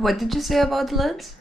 What did you say about the lens?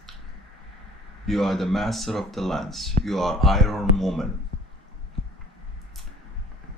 You are the master of the lens. You are iron woman.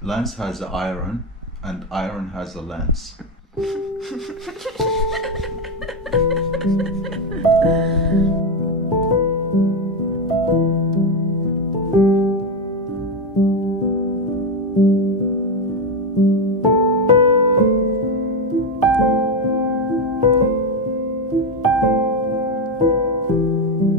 Lens has the iron, and iron has the lens.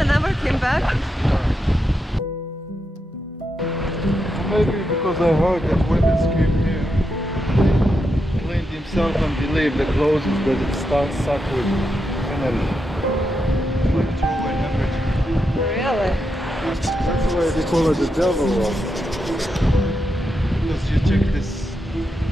I never came back? Maybe because I heard that women came here. cleaned himself and believed the clothes that it starts stuck with. Really? That's why they call it the devil rock. Because you check this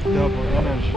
devil energy.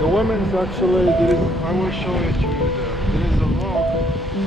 The women's actually, there is, I will show it to you there. There is a rock,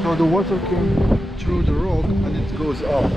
so the water came through the rock and it goes up.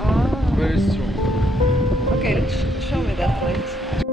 Oh. Very strong. Okay, sh- show me that place.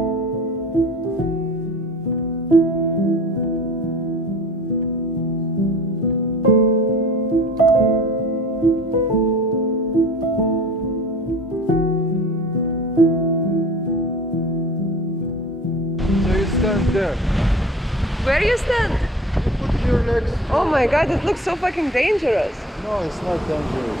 Oh my god, it looks so fucking dangerous. No, it's not dangerous.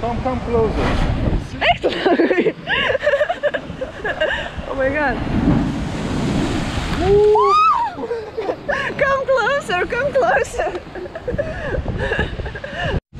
Come, come closer. oh my god. come closer, come closer.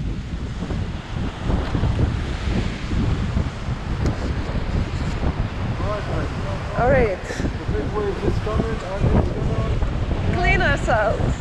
Alright, The big wave is coming and it's gonna. clean ourselves.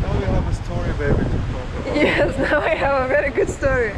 Now we have a story, baby, to talk about. Yes, now I have a very good story.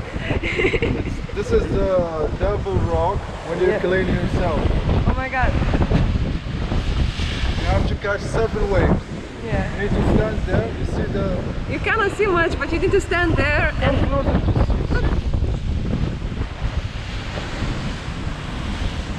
This is the devil rock when you Yeah. clean yourself. Oh my god. You have to catch seven waves. Yeah. You need to stand there. You see the. You cannot see much, but you need to stand there and Come closer to.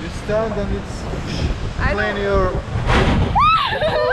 You stand and it's I clean your.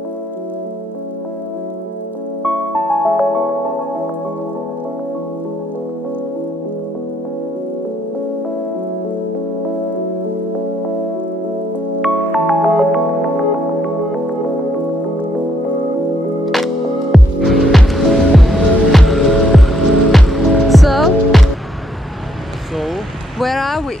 we?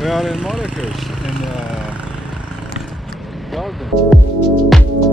we are in Marrakesh in uh, garden.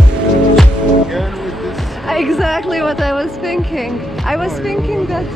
Again with this. Exactly what I was thinking. I was Oh, thinking that.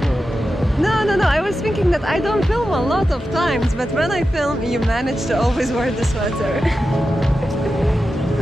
No, no, no. I was thinking that I don't film a lot of times, but when I film, you manage to always wear the sweater.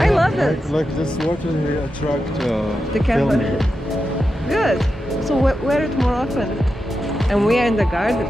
I love it. Like, like this water here attract uh, The camera. Good. So we- wear it more often. And we are in the garden.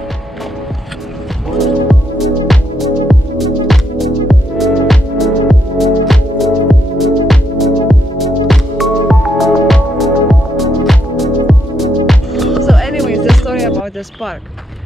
So anyways, the story about this park.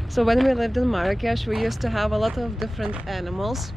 So when we lived in Marrakesh, we used to have a lot of different animals.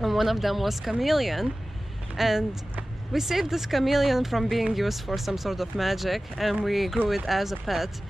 And one of them was chameleon. And we saved this chameleon from being used for some sort of magic and we grew it as a pet.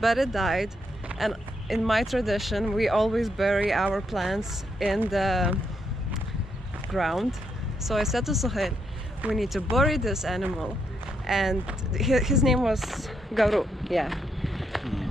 But it died. And in my tradition, we always bury our plants in the ground. So I said to Souhail, we need to bury this animal. And his name was Garu, yeah.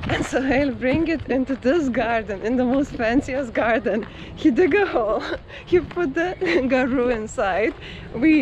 And Souhail bring it into this garden, in the most fanciest garden. He dug a hole, he put the garu inside. We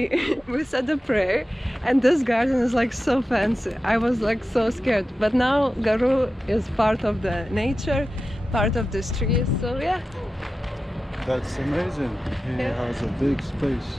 we said a prayer, and this garden is like so fancy. I was like so scared, but now garu is part of the nature, part of this trees. So yeah, That's amazing. He Yeah. has a big space.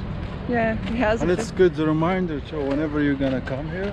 yeah, he has. And a it's good reminder to whenever you're gonna come here,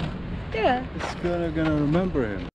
yeah, it's gonna gonna remember him.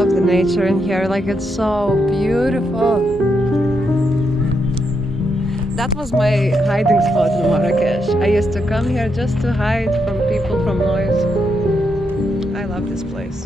Love the nature in here. Like it's so beautiful. That was my hiding spot in Marrakesh. I used to come here just to hide from people, from noise. I love this place.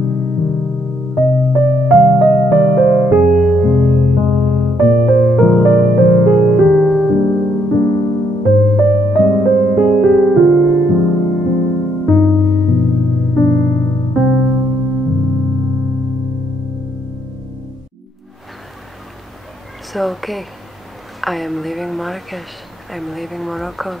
Leaving Marrakesh. I'm leaving Morocco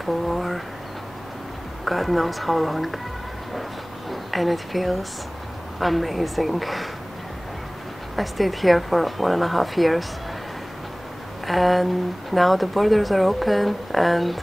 for God knows how long. And it feels amazing. I stayed here for one and a half years. And now the borders are open and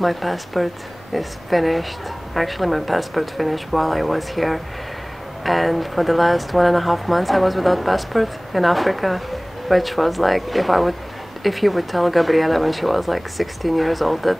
my passport is finished. Actually, my passport finished while I was here. And for the last one and a half months, I was without passport in Africa, which was like if I would, if you would tell Gabriela when she was like 16 years old that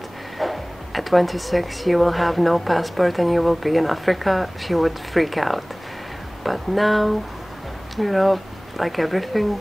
at 26 you will have no passport and you will be in Africa, she would freak out. But now, you know, like everything,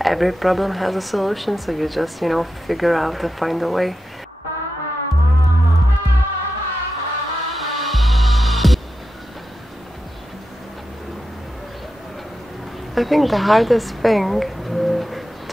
every problem has a solution, so you just, you know, figure out and find a way. I think the hardest thing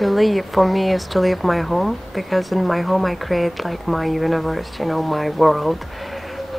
to leave for me is to leave my home because in my home I create like my universe, you know, my world.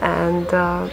And uh,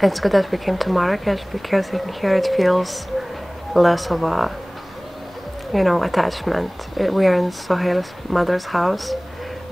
it's good that we came to Marrakesh because in here it feels less of a, you know, attachment. We are in Souhail's mother's house,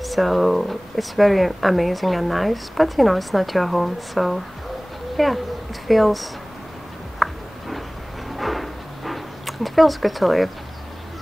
so it's very amazing and nice. But you know, it's not your home, so yeah, it feels it feels good to live.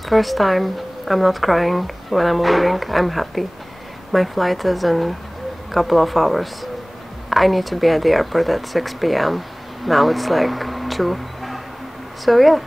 First time I'm not crying when I'm leaving. I'm happy. My flight is in a couple of hours. I need to be at the airport at 6 p.m. Now it's like 2. So yeah.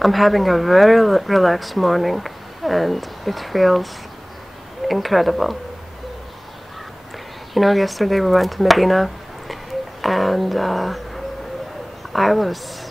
I'm having a very relaxed morning and it feels incredible. You know, yesterday we went to Medina and uh, I was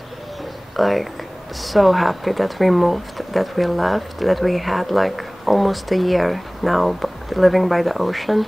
like so happy that we moved, that we left, that we had like almost a year now living by the ocean.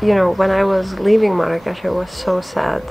You know, when I was leaving Marrakesh, I was so sad.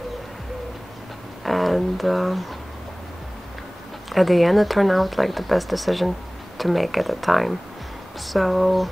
And uh, at the end, it turned out like the best decision to make at the time. So,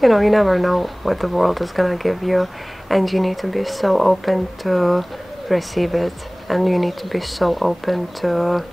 you know, you never know what the world is gonna give you, and you need to be so open to receive it, and you need to be so open to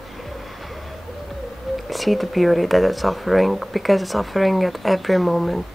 see the beauty that it's offering because it's offering at every moment.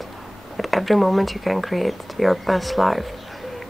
At every moment, you can create your best life,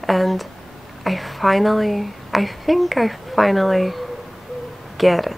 and I finally, I think I finally get it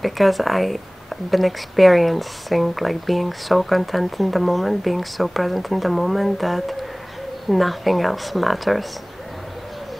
because I've been experiencing like being so content in the moment, being so present in the moment that nothing else matters.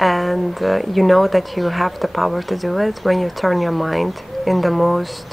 And uh, you know that you have the power to do it when you turn your mind in the most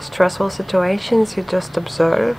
stressful situations, you just observe,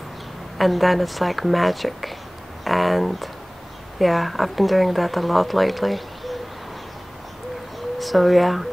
and then it's like magic. And yeah, I've been doing that a lot lately. So yeah.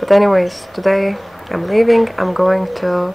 But anyways, today I'm leaving. I'm going to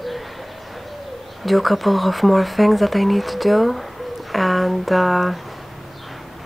do a couple of more things that I need to do, and uh,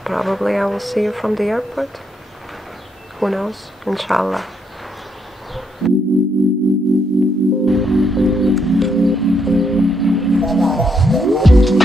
probably I will see you from the airport. Who knows? Inshallah. Thank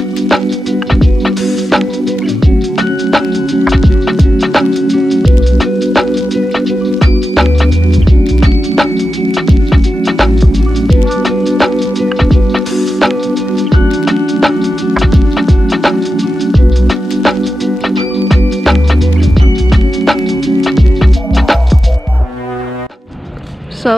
you.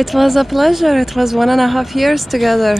It was a pleasure. It was one and a half years together.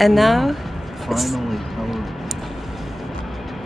And now Finally, our,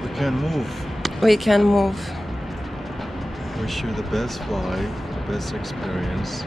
we can move. we can move. Wish you the best flight, the best experience.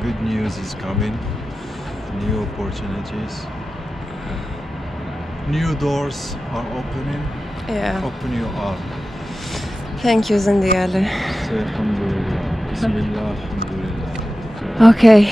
Good news is coming. New opportunities. New doors are opening. Yeah. Open your arm. Thank you, Alhamdulillah. Bismillah. Okay,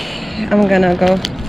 I'm gonna go.